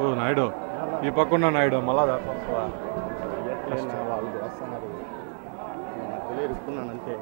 ఓ నాయుడు. ఈ పక్కన నాయుడు మళ్ళా వాళ్ళు వస్తున్నారు ఇరుక్కున్నాను అంతే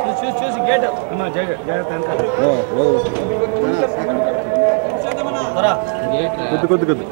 చూసి చూసి గేట్. జాగ్రత్త కొద్ది కొద్ది కొద్ది.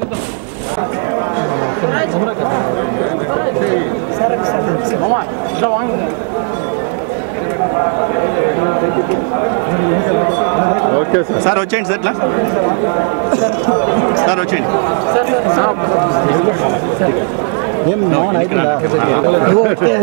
Okay sir. సార్ వచ్చేయండి సార్ ఇట్లా. సార్ వచ్చేయండి.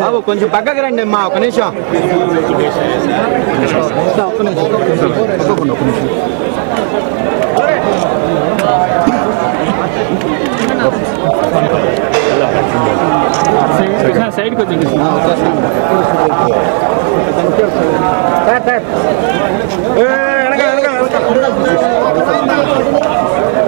బాబు కొంచెం పక్కకి రండి అమ్మా ఒక నిమిషం. సైడ్కి వచ్చి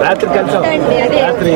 రాత్రి కలిసాం రాత్రి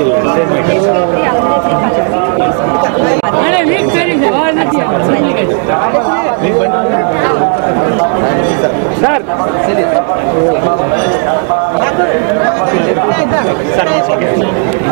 సార్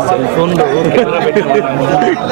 సెల్ ఫోన్లో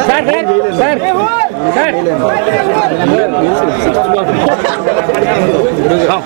sir sir sir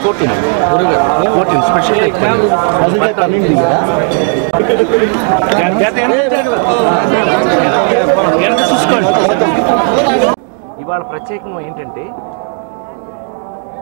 fourteen fourteen special ఇవాళ ప్రత్యేకం ఏంటంటే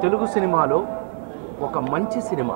తెలుగు సినిమాలో ఒక మంచి సినిమా.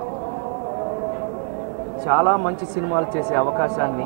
చాలా మంచి సినిమాలు చేసే అవకాశాన్ని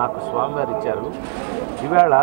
నాకు స్వామివారు ఇచ్చారు. ఈవేళ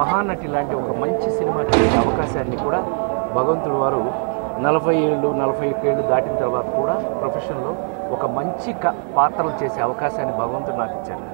మహానటి లాంటి ఒక మంచి సినిమా చేసే అవకాశాన్ని కూడా భగవంతుడు వారు నలభై ఏళ్ళు నలభై ఒక్క ఏళ్ళు దాటిన తర్వాత కూడా ప్రొఫెషన్లో ఒక మంచి క పాత్రలు చేసే అవకాశాన్ని భగవంతుడు నాకు ఇచ్చారు.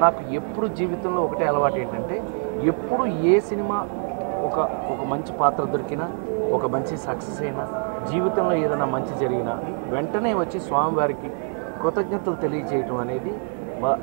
నాకు ఎప్పుడు జీవితంలో ఒకటే అలవాటు ఏంటంటే ఎప్పుడు ఏ సినిమా ఒక ఒక మంచి పాత్ర దొరికినా ఒక మంచి సక్సెస్ అయినా జీవితంలో ఏదైనా మంచి జరిగినా వెంటనే వచ్చి స్వామివారికి కృతజ్ఞతలు తెలియజేయటం అనేది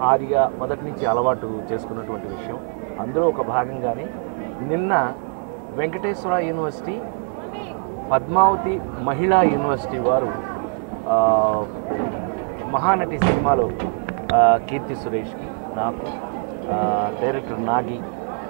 ఆదిగా మొదటి నుంచి అలవాటు చేసుకున్నటువంటి విషయం. అందులో ఒక భాగంగానే నిన్న వెంకటేశ్వర యూనివర్సిటీ పద్మావతి మహిళా యూనివర్సిటీ వారు మహానటి సినిమాలో కీర్తి సురేష్కి నాకు డైరెక్టర్ నాగి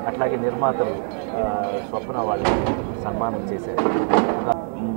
అట్లాగే నిర్మాతలు స్వప్న వాళ్ళకి సన్మానం చేశారు.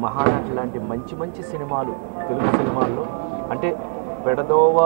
మహానటి లాంటి మంచి మంచి సినిమాలు తెలుగు సినిమాల్లో అంటే పెడదోవ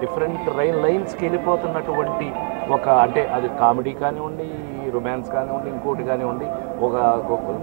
డిఫరెంట్ రైల్ లైన్స్కి వెళ్ళిపోతున్నటువంటి ఒక అంటే అది కామెడీ కానివ్వండి రొమాన్స్ కానివ్వండి ఇంకోటి కానివ్వండి ఒక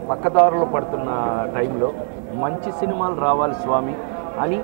పక్కదారులు పడుతున్న టైంలో మంచి సినిమాలు రావాలి స్వామి అని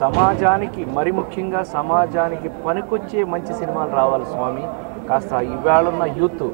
సమాజానికి మరి ముఖ్యంగా సమాజానికి పనికొచ్చే మంచి సినిమాలు రావాలి స్వామి. కాస్త ఇవాళున్న యూత్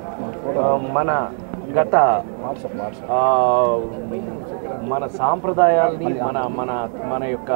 మన గత మన సాంప్రదాయాల్ని మన మన మన యొక్క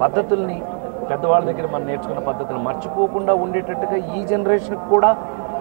పద్ధతుల్ని పెద్దవాళ్ళ దగ్గర మనం నేర్చుకున్న పద్ధతులు మర్చిపోకుండా ఉండేటట్టుగా ఈ జనరేషన్కి కూడా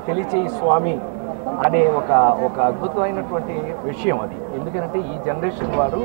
తెలియచేయి స్వామి అనే ఒక ఒక అద్భుతమైనటువంటి విషయం అది. ఎందుకంటే ఈ జనరేషన్ వారు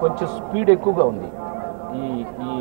కొంచెం స్పీడ్ ఎక్కువగా ఉంది. ఈ ఈ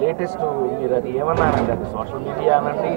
లేటెస్ట్ మీరు అది ఏమన్నానండి అది సోషల్ మీడియా అనండి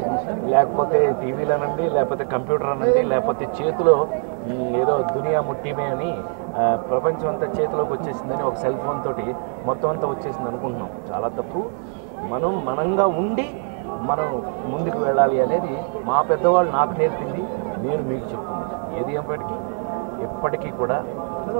లేకపోతే టీవీలు అనండి లేకపోతే కంప్యూటర్ అనండి లేకపోతే చేతిలో ఏదో దునియా ముట్టిమే అని ప్రపంచం అంతా చేతిలోకి వచ్చేసిందని ఒక సెల్ ఫోన్ తోటి మొత్తం అంతా వచ్చేసింది అనుకుంటున్నాం. చాలా తప్పు. మనం మనంగా ఉండి మనం ముందుకు వెళ్ళాలి అనేది మా పెద్దవాళ్ళు నాకు నేర్పింది. నేను మీకు చెప్తున్నాను. ఏది ఎప్పటికీ ఎప్పటికీ కూడా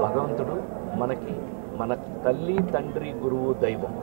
భగవంతుడు మనకి మన తల్లి తండ్రి గురువు దైవం.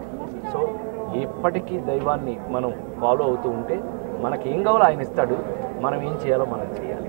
సో ఎప్పటికీ దైవాన్ని మనం ఫాలో అవుతూ ఉంటే మనకి ఏం కావాలో ఆయన ఇస్తాడు. మనం ఏం చేయాలో మనం చేయాలి.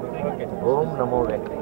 ఓం నమో వెంకటేశ్వర